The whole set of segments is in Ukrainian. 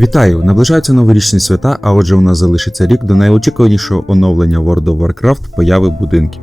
Вітаю! Наближаються новорічні свята, а отже, у нас залишиться рік до найочікуванішого оновлення World of Warcraft появи будинків.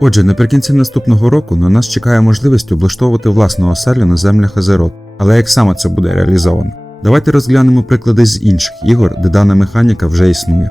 Отже, наприкінці наступного року на нас чекає можливість облаштовувати власну оселю на землях Азерот. Але як саме це буде реалізовано? Давайте розглянемо приклади з інших ігор, де дана механіка вже існує.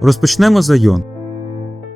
Розпочнемо з Айон.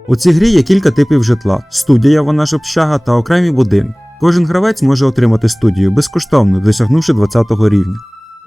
У цій грі є кілька типів житла: студія, вона ж общага та окремі будинки. Кожен гравець може отримати студію безкоштовно, досягнувши 20 рівня.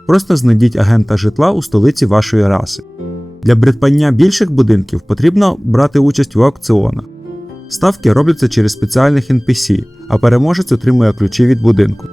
Просто знайдіть агента житла у столиці вашої раси. Для придбання більших будинків потрібно брати участь в аукціонах. Ставки робляться через спеціальних NPC, а переможець отримує ключі від будинку.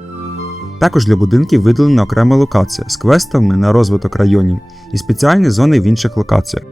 Також для будинків виділена окрема локація з квестами на розвиток районів і спеціальні зони в інших локаціях.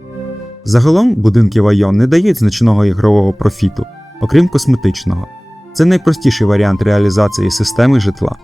Загалом будинки Айон не дають значного ігрового профіту, окрім косметичного. Це найпростіший варіант реалізації системи житла.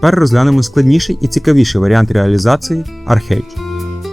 Тепер розглянемо складніший і цікавіший варіант реалізації Архейдж.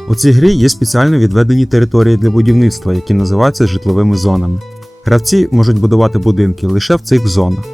У цій грі є спеціально відведені території для будівництва, які називаються житловими зонами. Гравці можуть будувати будинки лише в цих зонах.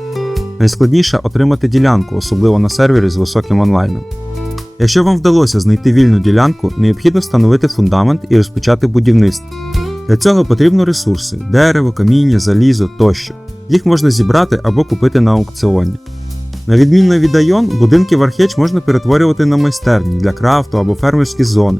Найскладніше отримати ділянку, особливо на сервері з високим онлайном. Якщо вам вдалося знайти вільну ділянку, необхідно встановити фундамент і розпочати будівництво. Для цього потрібно ресурси: дерево, каміння, залізо тощо. Їх можна зібрати або купити на аукціоні. На відміну від Айон, будинки в Археч можна перетворювати на майстерні для крафту або фермерські зони.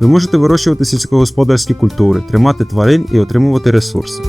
Ви можете вирощувати сільськогосподарські культури, тримати тварин і отримувати ресурси.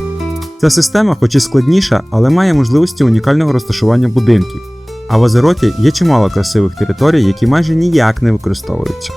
Ця система, хоч і складніша, але має можливості унікального розташування будинків. А в Азероті є чимало красивих територій, які майже ніяк не використовуються.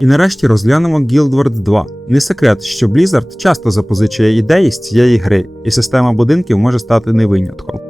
І нарешті розглянемо Guild Wars 2. Не секрет, що Blizzard часто запозичує ідеї з цієї гри, і система будинків може стати не винятком.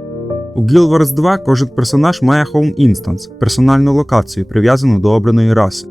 У Guild Wars 2 кожен персонаж має Home Instance, персональну локацію, прив'язану до обраної раси.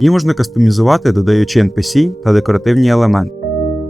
Її можна кастомізувати, додаючи NPC та декоративні елементи.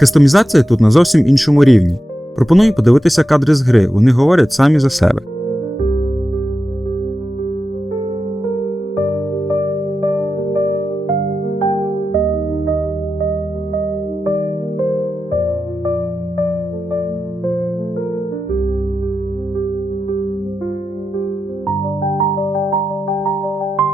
Кастомізація тут на зовсім іншому рівні. Пропоную подивитися кадри з гри, вони говорять самі за себе.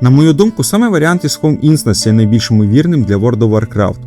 На мою думку, саме варіант із Home Instance є найбільш ймовірним для World of Warcraft.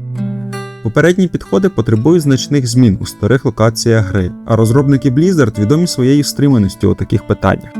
Попередні підходи потребують значних змін у старих локаціях гри, а розробники Blizzard відомі своєю стриманістю у таких питаннях.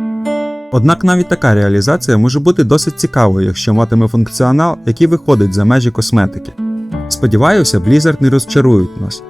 Однак навіть така реалізація може бути досить цікавою, якщо матиме функціонал, який виходить за межі косметики. Сподіваюся, Blizzard не розчарують нас.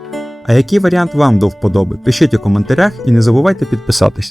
А який варіант вам до вподоби? Пишіть у коментарях і не забувайте підписатися.